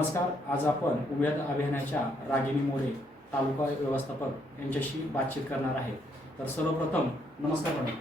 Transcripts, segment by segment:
नमस्कार आज आपण उमेद अभियानाच्या रागिनी मोरे तालुका व्यवस्थापक यांच्याशी बातचीत करणार आहे. तर सर्वप्रथम नमस्कार मॅडम.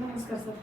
नमस्कार सर.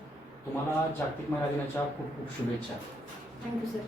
तुम्हाला जागतिक महिला दिनाच्या खूप खूप शुभेच्छा. थँक्यू सर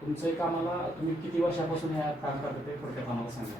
तुमचं एक आम्हाला तुम्ही किती वर्षापासून या काम करता ते थोडक्यात आम्हाला सांगा.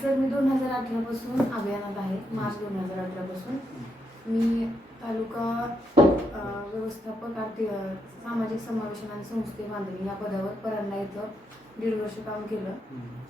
सर मी दोन हजार अठरापासून अभियानात आहे मार्च दोन हजार अठरापासून. मी तालुका व्यवस्थापक आर्थिक सामाजिक समावेशन आणि संस्थे बांधणी या पदावर परांडा इथं दीड वर्ष काम केलं.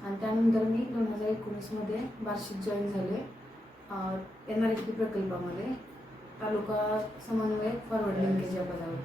आणि त्यानंतर मी दोन हजार एकोणीसमध्ये बार्शीत जॉईन झाले एन आर एच पी प्रकल्पामध्ये. तालुका समन्वयक फॉरवर्ड लिंकेज या पदावर.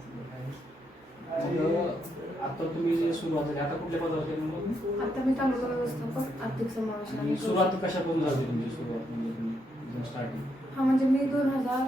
आता तुम्ही जे सुरुवात झाली आता कुठल्या पदावर केली मग? आता मी तालुका व्यवस्थापक आर्थिक आणि सुरुवात कशापासून झाली तुमची सुरुवात म्हणजे स्टार्टिंग हा म्हणजे मी दोन हजार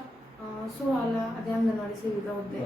सोळाला आधी अंगणवाडी सेविका होते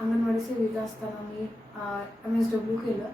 अंगणवाडी सेविका असताना मी एम एस डब्ल्यू केलं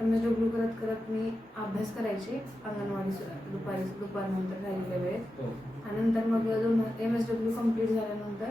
एम एस डब्ल्यू करत करत मी अभ्यास करायचे अंगणवाडी दुपारी दुपारनंतर राहिलेल्या वेळेत. आणि नंतर मग दोन एम एस डब्ल्यू कंप्लीट झाल्यानंतर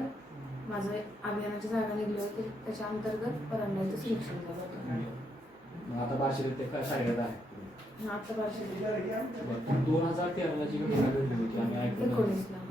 माझं अभियानाची जागा निघली होती त्याच्या अंतर्गत परांडा इथं सिलेक्शन झालं होतं आता शाळेत आहे दोन हजार तेराला जी घटना घडली होती आम्ही ऐकलं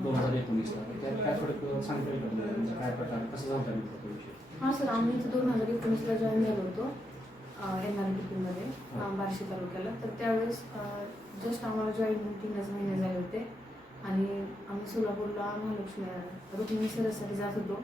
दोन हजार एकोणीसला त्यात काय थोडं सांगता येईल म्हणजे काय प्रकार कसं झालं विषय हां सर आम्ही इथं दोन हजार एकोणीसला जॉईन झालो होतो एन आर टी पीमध्ये बार्शी तालुक्याला तर त्यावेळेस जस्ट आम्हाला जॉईन तीनच महिने झाले होते आणि आम्ही सोलापूरला महालक्ष्मी रुक्मिणी सरससाठी जात होतो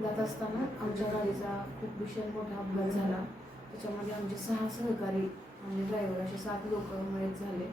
जात असताना आमच्या गाडीचा खूप भीषण मोठा अपघात झाला. त्याच्यामध्ये आमचे सहा सहकारी म्हणजे ड्रायव्हर असे सात लोक मयत झाले.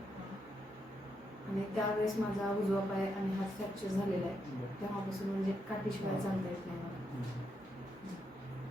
आणि त्यावेळेस माझा उजवा पाय आणि हात फ्रॅक्चर झालेला आहे. तेव्हापासून म्हणजे काठीशिवाय चालता येत नाही मला.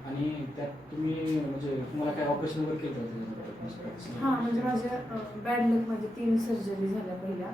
आणि त्यात तुम्ही म्हणजे तुम्हाला काय ऑपरेशन वगैरे केलं? हा म्हणजे माझ्या बॅड लक माझे तीन सर्जरी झाल्या पहिल्या.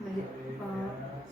म्हणजे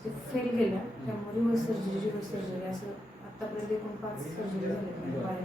ते फेल गेल्या. त्यामुळे रिव्हर्स सर्जरी रिव्हर्स सर्जरी असं आतापर्यंत एकूण पाच सर्जरी झाल्या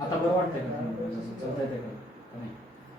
आता बरं वाटतंय का तुम्हाला? जसं चलता येते का का नाही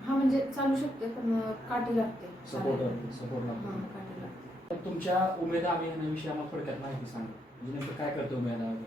हा म्हणजे चालू शकते पण काठी लागते. सपोर्ट सपोर्ट हा लागतो काठी लागते. तर तुमच्या उमेद अभियानाविषयी आम्हाला थोडक्यात माहिती सांगा. म्हणजे नेमकं काय करतो उमेद अभियान?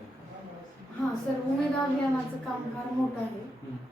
हा सर उमेद अभियानाचं काम फार मोठं आहे.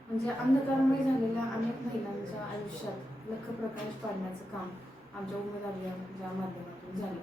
म्हणजे अंधकारमय झालेल्या अनेक महिलांच्या आयुष्यात लख प्रकाश पाडण्याचं काम आमच्या उमेद अभियानाच्या माध्यमातून झालं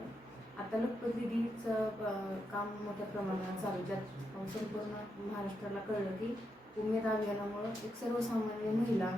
आता लखपत दिदीचं अं, काम मोठ्या प्रमाणात चालू ज्यात संपूर्ण महाराष्ट्राला कळलं की उमेद अभियानामुळं एक सर्वसामान्य महिला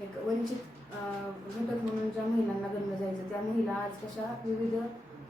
एक वंचित घटक म्हणून ज्या महिलांना गणलं जायचं त्या महिला आज कशा विविध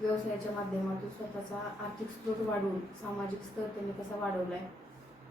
व्यवसायाच्या माध्यमातून स्वतःचा आर्थिक स्रोत वाढवून सामाजिक स्तर त्यांनी कसा वाढवलाय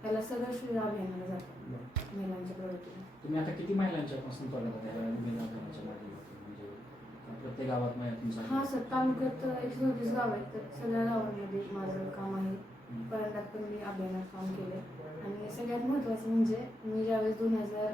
त्याला सगळं श्रेय अभियानाला जातं. महिलांच्या प्रगतीला. तुम्ही आता किती महिलांच्या पासून करत आहात या उमेद अभियानाच्या माध्यमातून म्हणजे प्रत्येक गावात हा सर तालुक्यात एक चौतीस गाव आहेत तर सगळ्या गावांमध्ये माझं काम आहे. हम्म. पण मी अभियानात काम केले आणि सगळ्यात महत्त्वाचं म्हणजे मी ज्यावेळेस दोन हजार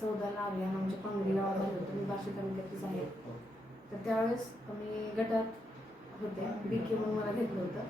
चौदाला अभियान आमच्या पांगरी गावात आलं होतं मी बार्शी तालुक्यातच आहे. तर त्यावेळेस मी गटात होते बी के म्हणून मला घेतलं होतं.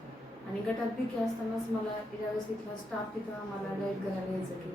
आणि गटात बी के असतानाच मला ज्यावेळेस तिथला स्टाफ तिथं आम्हाला गाईड करायला यायचं की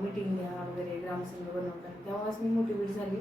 मीटिंग घ्या वगैरे ग्रामसंघ बनवतात. तेव्हाच मी मोटिवेट झाली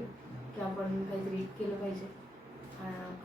की आपण काहीतरी केलं पाहिजे.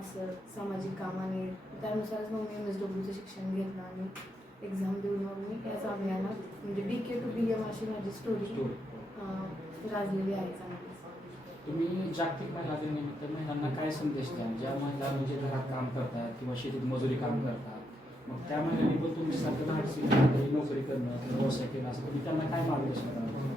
असं सामाजिक काम आणि त्यानुसारच मग मी एम एस डब्ल्यूचं शिक्षण घेतलं आणि एक्झाम देऊन मग मी याच अभियानात म्हणजे बी के टू बी एम अशी माझी स्टोरी स्टोरी राजलेली आहे चांगली. तुम्ही जागतिक महिला दिनानिमित्त महिलांना काय संदेश द्याल? ज्या महिला म्हणजे घरात काम करतात किंवा शेतीत मजुरी काम करतात मग त्या महिलांनी पण तुम्ही सारखं धाडसी नोकरी करणं किंवा व्यवसाय केला असं तुम्ही त्यांना काय मार्गदर्शन कराल? हा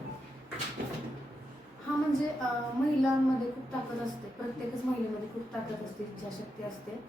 म्हणजे महिलांमध्ये खूप ताकद असते. प्रत्येकच महिलेमध्ये खूप ताकद असते इच्छाशक्ती असते.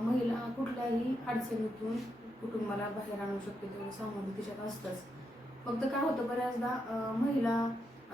महिला कुठल्याही अडचणीतून कुटुंबाला बाहेर आणू शकते तेवढं सामोरं तिच्यात असतंच. फक्त काय होतं बऱ्याचदा महिला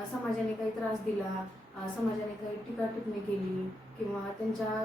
समाजाने काही त्रास दिला समाजाने काही टीका टिप्पणी केली किंवा त्यांच्या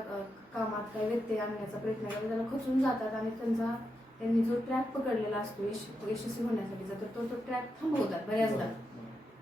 कामात काही व्यत्यय आणण्याचा प्रयत्न केला त्याला खचून जातात आणि त्यांचा त्यांनी जो ट्रॅक पकडलेला असतो यश यशस्वी होण्यासाठीचा तर तो तो ट्रॅक थांबवतात बऱ्याचदा.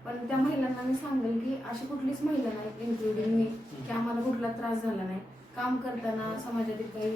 पण त्या महिलांना मी सांगेल की अशी कुठलीच महिला नाही इन्क्लुडिंग मी की आम्हाला कुठला त्रास झाला नाही. काम करताना समाजातील काही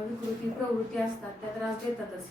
विकृती प्रवृत्ती असतात त्या त्रास देतातच.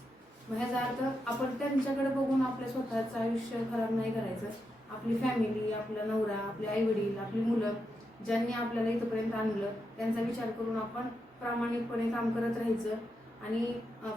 मग ह्याचा अर्थ आपण त्यांच्याकडे बघून आपल्या स्वतःचं आयुष्य खराब नाही करायचं. आपली फॅमिली आपला नवरा आपले आई वडील आपली मुलं ज्यांनी आपल्याला इथंपर्यंत आणलं त्यांचा विचार करून आपण प्रामाणिकपणे काम करत राहायचं. आणि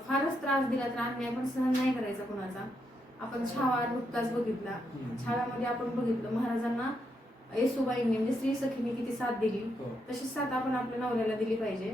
फारच त्रास दिला तर अन्याय पण सहन नाही करायचा कोणाचा. आपण छावा नुकताच बघितला. छाव्यामध्ये आपण बघितलं महाराजांना येसुबाईंनी म्हणजे स्त्री सखीने किती साथ दिली. हो. तशीच साथ आपण आपल्या नवऱ्याला दिली पाहिजे.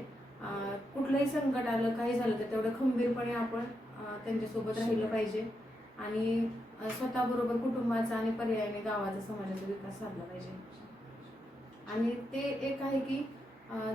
कुठलंही संकट आलं काही झालं तर तेवढं खंबीरपणे आपण त्यांच्यासोबत राहिलं पाहिजे. आणि स्वतःबरोबर कुटुंबाचा आणि पर्यायाने गावाचा समाजाचा विकास साधला पाहिजे. आणि ते एक आहे की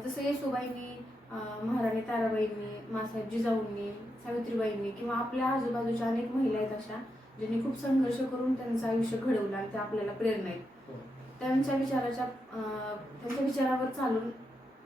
जसं येसुबाईंनी महाराणी ताराबाईंनी मासाहेब जिजाऊंनी सावित्रीबाईंनी किंवा आपल्या आजूबाजूच्या अनेक महिला आहेत अशा ज्यांनी खूप संघर्ष करून त्यांचं आयुष्य घडवलं आणि ते आपल्याला प्रेरणा आहेत. हो. त्यांच्या विचाराच्या त्यांच्या विचारावर चालून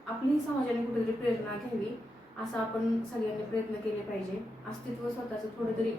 आपलीही समाजाने कुठेतरी प्रेरणा घ्यावी असं आपण सगळ्यांनी प्रयत्न केले पाहिजे. अस्तित्व स्वतःचं थोडं तरी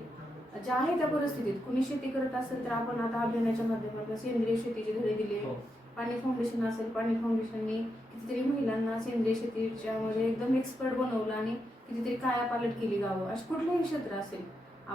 जे आहे त्या परिस्थितीत. कुणी शेती करत असेल तर आपण आता अभियानाच्या माध्यमातून सेंद्रिय शेतीचे धडे दिले हो. पाणी फाउंडेशन असेल पाणी फाउंडेशननी कितीतरी महिलांना सेंद्रिय शेतीच्या मध्ये एकदम एक्सपर्ट बनवलं आणि कितीतरी कायापालट केली गावं. असं कुठलंही क्षेत्र असेल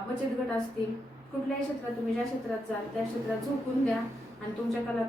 बचत गट असतील कुठल्याही क्षेत्रात तुम्ही ज्या क्षेत्रात जाल त्या क्षेत्रात झोकून द्या आणि तुमच्या कला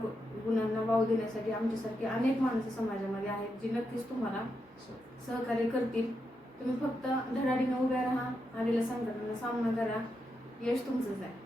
गुणांना वाव देण्यासाठी आमच्यासारखे अनेक माणसं समाजामध्ये आहेत जी नक्कीच तुम्हाला सहकार्य करतील. तुम्ही फक्त धडाडीनं उभ्या राहा आलेल्या संकटांना सामना करा यश तुमचंच आहे.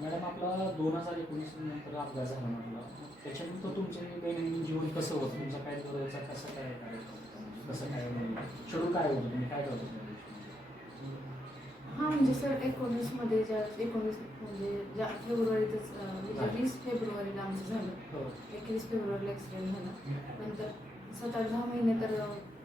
मॅडम आपला दोन हजार एकोणीस नंतर अपघात झाला म्हटला. त्याच्यानंतर तुमचे दैनंदिन जीवन कसं होतं? तुमचा काय दररोजचा म्हणजे कसं काय कसं काय शेड्यूल काय होतं? तुम्ही काय करत होता? हा म्हणजे सर एकोणीसमध्ये ज्या एकोणीस म्हणजे ज्या फेब्रुवारीतच म्हणजे वीस फेब्रुवारीला आमचं झालं. हो. एकवीस फेब्रुवारीला ॲक्सिडेंट झाला. नंतर सात आठ दहा महिने तर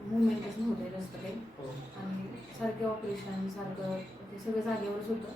मुवमेंटच नव्हते जास्त काही आणि सारखे ऑपरेशन सारखं ते सगळं जागेवरच होतं.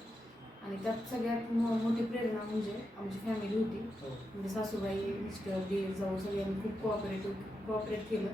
आणि त्यात सगळ्यात मो- मोठी प्रेरणा म्हणजे आमची फॅमिली होती. हो. म्हणजे सासूबाई मिस्टर दीर जाऊ सगळ्यांनी खूप कोऑपरेटिव्ह कोऑपरेट केलं.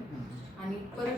आणि परत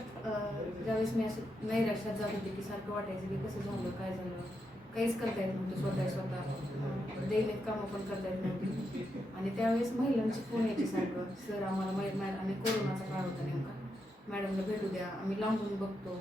ज्यावेळेस मी असं नैराश्यात जात होते की सारखं वाटायचं की कसं झालं काय झालं? काहीच करता येत नव्हतं स्वतः स्वतः. दैनिक कामं पण करता येत नव्हती. आणि त्यावेळेस महिलांचे फोन यायचे सारखं. सर आम्हाला मै मॅ आणि कोरोनाचा काळ होता नेमका. मॅडमला भेटू द्या आम्ही लांबून बघतो.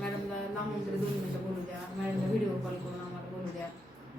मॅडमला लांबून तरी दोन मिनटं बोलू द्या. मॅडमला व्हिडिओ कॉल करून आम्हाला बोलू द्या.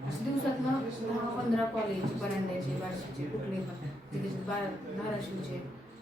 अशा दिवसातनं दहा पंधरा कॉलेज यायचे परांड्याचे बार्शीचे कुठले पण. बार बा धाराशिवचे.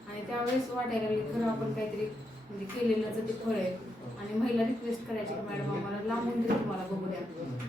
आणि त्यावेळेस वाटायला लागले खरं आपण काहीतरी म्हणजे केलेलं ते फळ आहे. आणि महिला रिक्वेस्ट करायची की मॅडम आम्हाला लांबून तरी तुम्हाला बघू द्या.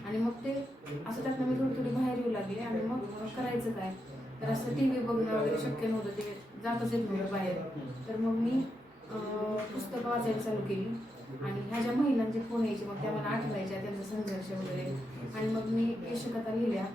आणि मग ते असं त्यातनं मी थोडी थोडी बाहेर येऊ लागले आणि मग करायचं काय? तर असं टी व्ही बघणं वगैरे शक्य नव्हतं ते जातच येत नव्हतं बाहेर. तर मग मी पुस्तकं वाचायला चालू केली. आणि ह्या ज्या महिलांचे फोन यायचे मग त्या मला आठवायच्या त्यांचा संघर्ष वगैरे. आणि मग मी यशकथा लिहिल्या.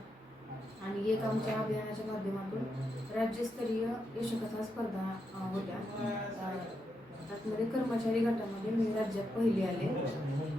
आणि एक आमच्या अभियानाच्या माध्यमातून राज्यस्तरीय यशकथा स्पर्धा होत्या. त्यातमध्ये कर्मचारी गटामध्ये मी राज्यात पहिली आले.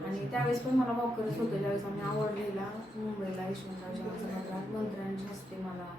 आणि त्यावेळेस पण मला वॉकरच होतं. ज्यावेळेस आम्ही आवड लिहिला मुंबईला यशवंतराव सभागृहात मंत्र्यांच्या हस्ते मला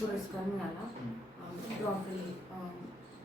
पुरस्कार मिळाला. ट्रॉफी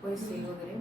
पैसे वगैरे.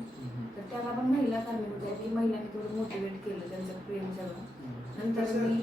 तर त्याला पण महिला कारणीभूत आहे की महिलांनी थोडं मोटिवेट केलं त्यांचं प्रेम सगळं. नंतर मी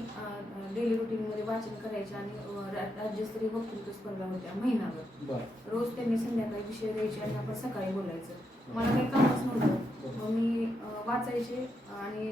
डेली रुटीनमध्ये वाचन करायचे आणि राज्यस्तरीय वक्तृत्व स्पर्धा होत्या महिनाभर. रोज त्यांनी संध्याकाळी विषय द्यायचे आणि आपण सकाळी बोलायचं. मला काही कामच नव्हतं. मग मी वाचायचे आणि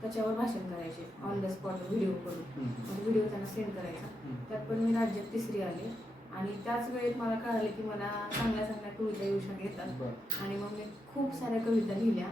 त्याच्यावर भाषण करायचे. ऑन द स्पॉट व्हिडिओ करून. व्हिडिओ त्यांना सेंड करायचा. त्यात पण मी राज्यात तिसरी आले. आणि त्याच वेळेत मला कळालं की मला चांगल्या चांगल्या कविता येऊ शकतात. आणि मग मी खूप साऱ्या कविता लिहिल्या.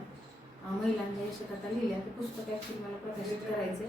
महिलांच्या यशकथा लिहिल्या. ते पुस्तक ॲक्च्युली मला प्रकाशित करायचे.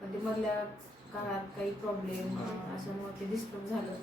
पण ते मधल्या काळात काही प्रॉब्लेम अशामुळे ते डिस्टर्ब झालं.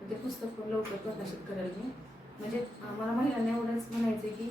तर ते पुस्तक पण लवकर प्रकाशित करेल मी. म्हणजे मला महिलांना एवढंच म्हणायचं की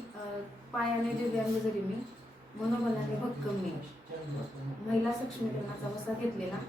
पायाने दिव्यांग जरी मी मनोबलाने भक्कम मी. महिला सक्षमीकरणाचा वसा घेतलेला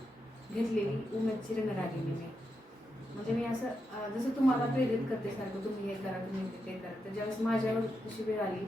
घेतलेली उमेदची रणरागिणी मी. म्हणजे मी असं जसं तुम्हाला प्रेरित करते सारखं तुम्ही हे करा तुम्ही ते- करा. तर ज्यावेळेस माझ्यावर तशी वेळ आली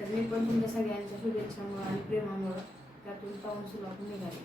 तर मी पण तुमच्या सगळ्यांच्या शुभेच्छामुळं आणि प्रेमामुळं त्यातून पाऊन सुरुवात निघाली.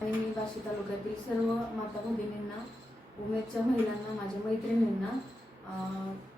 आणि मी बाशी तालुक्यातील सर्व माता भगिनींना उमेदच्या महिलांना माझ्या मैत्रिणींना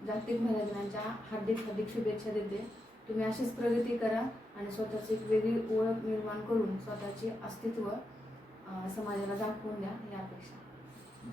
जागतिक महिला दिनाच्या हार्दिक हार्दिक शुभेच्छा देते. तुम्ही अशीच प्रगती करा आणि स्वतःची एक वेगळी ओळख निर्माण करून स्वतःचे अस्तित्व समाजाला दाखवून द्या ही अपेक्षा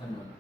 धन्यवाद